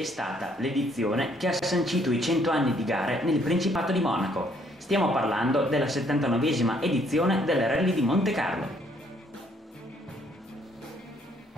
è stata l'edizione che ha sancito i 100 anni di gare nel Principato di Monaco. Stiamo parlando della 79esima edizione del Rally di Monte Carlo.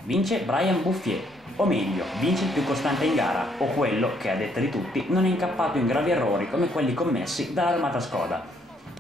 Vince Brian Bouffier, o meglio, vince il più costante in gara, o quello che a detta di tutti non è incappato in gravi errori come quelli commessi dall'armata Skoda.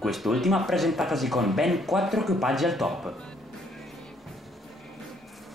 Quest'ultima presentatasi con ben 4 equipaggi al top,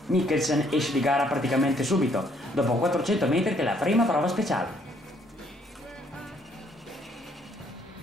Mikkelsen esce di gara praticamente subito, dopo 400 metri della prima prova speciale.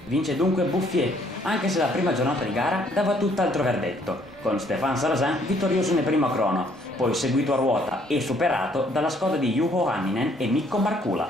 Vince dunque Bouffier, anche se la prima giornata di gara dava tutt'altro verdetto, con Stéphane Sarrazin vittorioso nel primo crono, poi seguito a ruota e superato dalla scoda di Juho Hanninen e Mikko Markula.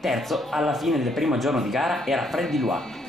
Terzo, alla fine del primo giorno di gara, era Freddy Loire,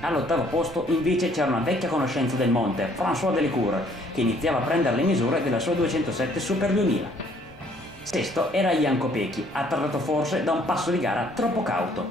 All'ottavo posto invece c'era una vecchia conoscenza del monte, François Delecour, che iniziava a prendere le misure della sua 207 Super 2000. Sesto era Ian Kopecky, attardato forse da un passo di gara troppo cauto.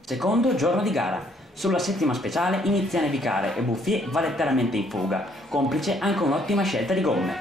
Secondo giorno di gara. Sulla settima speciale inizia a nevicare e Bouffier va letteralmente in fuga, complice anche un'ottima scelta di gomme.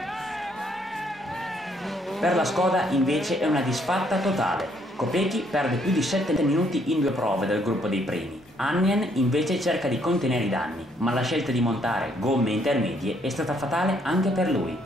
Per la Skoda invece è una disfatta totale, Kopecky perde più di 7 minuti in due prove del gruppo dei primi. Annien invece cerca di contenere i danni, ma la scelta di montare gomme intermedie è stata fatale anche per lui.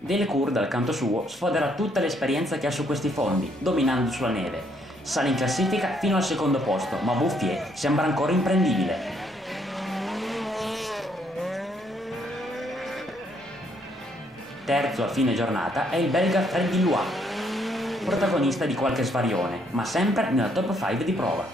Delecour dal canto suo sfoderà tutta l'esperienza che ha su questi fondi, dominando sulla neve. Sale in classifica fino al secondo posto, ma Bouffier sembra ancora imprendibile. Terzo a fine giornata è il belga Freddy Loire, protagonista di qualche svarione, ma sempre nella top 5 di prova.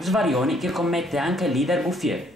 Svarioni che commette anche il leader Bouffier.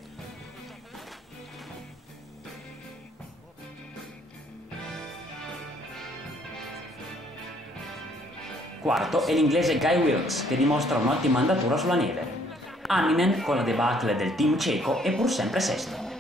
Quarto è l'inglese Guy Wilkes che dimostra un'ottima andatura sulla neve. Anninen con la debacle del team cieco è pur sempre sesto.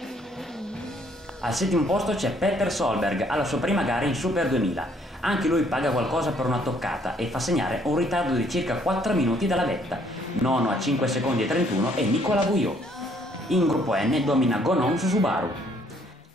Al settimo posto c'è Peter Solberg alla sua prima gara in Super 2000. Anche lui paga qualcosa per una toccata e fa segnare un ritardo di circa 4 minuti dalla vetta. Nono a 5 secondi e 31 è Nicola Bouillot. In gruppo N domina Gonon su Subaru.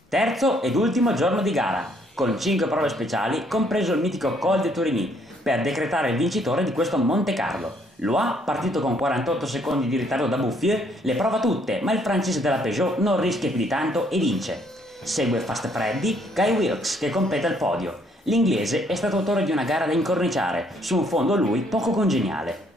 Terzo ed ultimo giorno di gara, con 5 prove speciali, compreso il mitico Col de Tourigny, per decretare il vincitore di questo Monte Carlo. Lo ha, partito con 48 secondi di ritardo da Bouffier, le prova tutte, ma il francese della Peugeot non rischia più di tanto e vince. Segue Fast Freddy, Guy Wilkes che completa il podio. L'inglese è stato autore di una gara da incorniciare, su un fondo lui poco congeniale.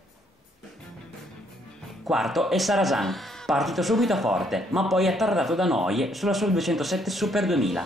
Quarto è Sarazan, partito subito forte, ma poi attardato da noie sulla sua 207 Super 2000.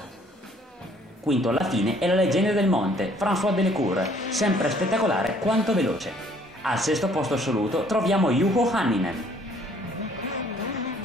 Quinto alla fine è la leggenda del monte, François Delecour, sempre spettacolare quanto veloce. Al sesto posto assoluto troviamo Juho Hanninen,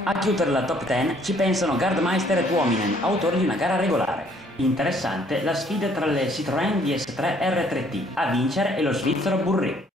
a chiudere la top 10 ci pensano Gardmeister e Tuominen, autori di una gara regolare. Interessante la sfida tra le Citroën DS3 R3T, a vincere è lo svizzero Burri.